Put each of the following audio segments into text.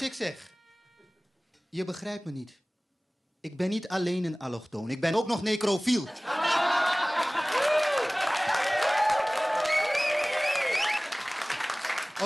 ik zeg. Je begrijpt me niet. Ik ben niet alleen een allochtoon. Ik ben ook nog necrofiel.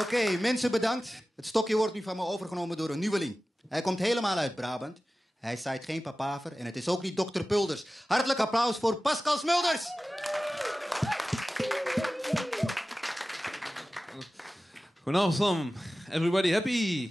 Oké, mensen bedankt. Het stokje wordt nu van me overgenomen door een nieuweling. Hij komt helemaal uit Brabant. Hij zaait geen papaver en het is ook niet dokter Pulders. Hartelijk applaus voor Pascal Smulders. Goedenavond, Sam. Everybody happy?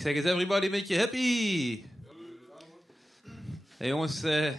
Ik zeg eens, everybody een beetje happy? hey, jongens, eh,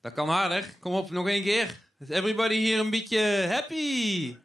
dat kan harder. Kom op, nog één keer. Is everybody hier een beetje happy?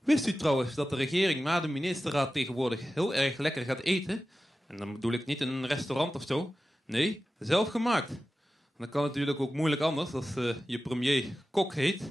Wist u trouwens dat de regering na de ministerraad tegenwoordig heel erg lekker gaat eten? En dan bedoel ik niet in een restaurant of zo. Nee, zelf gemaakt. Dat kan natuurlijk ook moeilijk anders als eh, je premier kok heet.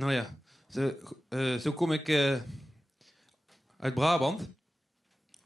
Nou ja, zo, eh, zo kom ik eh, uit Brabant.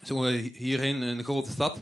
Zo eh, hierheen in de grote stad.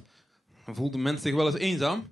Dan voelde mensen zich wel eens eenzaam.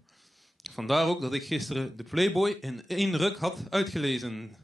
Vandaar ook dat ik gisteren de Playboy in één ruk had uitgelezen.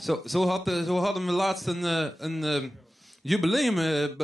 Zo, zo, had, zo hadden we laatst een, een jubileum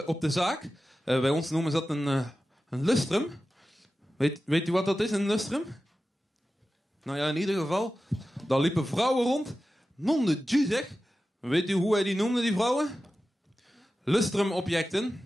op de zaak. Bij ons noemen ze dat een, een lustrum. Weet, weet u wat dat is, een lustrum? Nou ja, in ieder geval, daar liepen vrouwen rond. Non de. Weet u hoe hij die noemde, die vrouwen? Lustrum-objecten.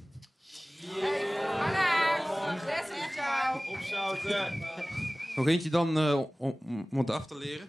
Nog eentje dan eh, om, om het af te leren.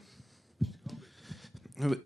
We-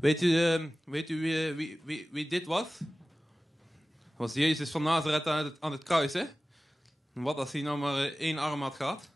Weet u, eh, weet u wie, wie, wie, dit was? Dat was Jezus van Nazareth aan het, aan het kruis, hè? Wat als hij nou maar eh, één arm had gehad?